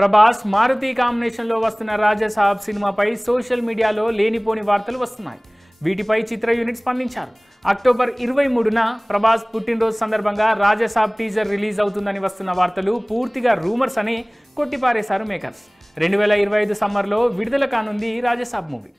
ప్రభాస్ మారుతి కాంబినేషన్లో వస్తున్న రాజాసాబ్ సినిమాపై సోషల్ మీడియాలో లేనిపోని వార్తలు వస్తున్నాయి. వీటిపై చిత్ర యూనిట్ స్పందించారు. అక్టోబర్ ఇరవై మూడున ప్రభాస్ పుట్టినరోజు సందర్భంగా రాజసాబ్ టీజర్ రిలీజ్ అవుతుందని వస్తున్న వార్తలు పూర్తిగా రూమర్స్ అని కొట్టిపారేశారు మేకర్స్ రెండు వేల ఇరవై ఐదు సమ్మర్లో విడుదల కానుంది రాజసాబ్ మూవీ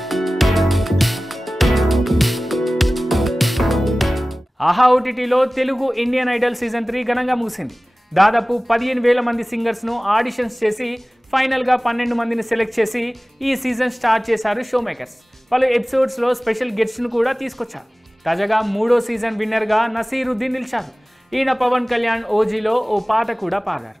ఆహా ఓటీటీలో Telugu Indian Idol season three ఘనంగా ముగిసింది. దాదాపు పదిహేను వేల మంది సింగర్స్ను ఆడిషన్స్ చేసి ఫైనల్గా పన్నెండు మందిని సెలెక్ట్ చేసి ఈ సీజన్ స్టార్ట్ చేశారు షో మేకర్స్ పలు ఎపిసోడ్స్లో స్పెషల్ గెస్ట్ను కూడా తీసుకొచ్చారు. తాజాగా మూడో సీజన్ విన్నర్గా నసీరుద్దీన్ నిలిచారు. ఈయన పవన్ కళ్యాణ్ ఓజీలో ఓ పాట కూడా పాడారు.